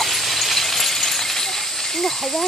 了，你咋还让？